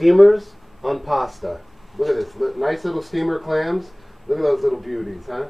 Steamers on pasta. Look at this. Nice little steamer clams. Look at those little beauties, huh?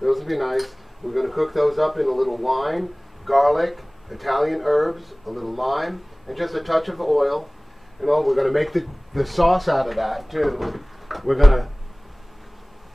Those would be nice. We're going to cook those up in a little wine, garlic, Italian herbs, a little lime, and just a touch of oil. You know, we're going to make the, the sauce out of that too. We're going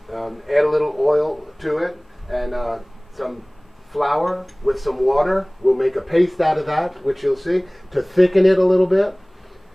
to um, add a little oil to it and uh, some flour with some water. We'll make a paste out of that, which you'll see, to thicken it a little bit.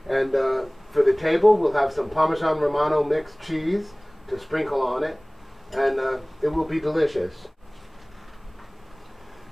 And uh, for the table, we'll have some Parmesan Romano mixed cheese to sprinkle on it, and uh, it will be delicious.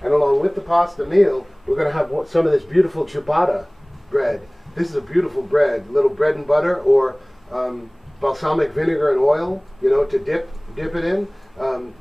And along with the pasta meal, we're going to have some of this beautiful ciabatta bread. This is a beautiful bread, little bread and butter or um, balsamic vinegar and oil, you know, to dip dip it in. Um,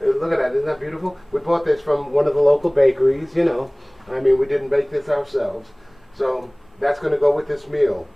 uh, look at that, isn't that beautiful? We bought this from one of the local bakeries, you know. I mean, we didn't bake this ourselves. So that's going to go with this meal.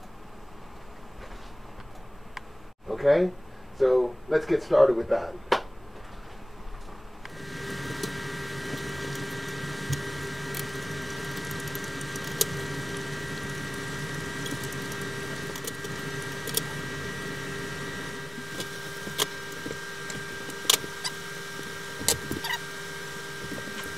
Okay? So let's get started with that.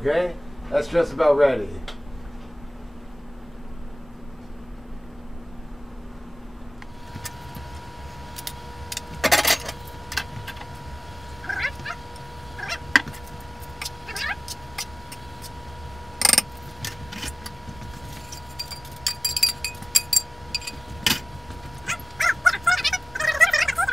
Okay? That's just about ready.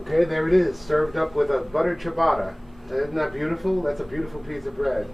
Okay, there it is, served up with a buttered ciabatta. Isn't that beautiful? That's a beautiful piece of bread.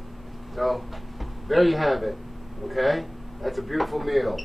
So, there you have it. Okay? That's a beautiful meal.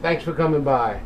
Thanks for coming by.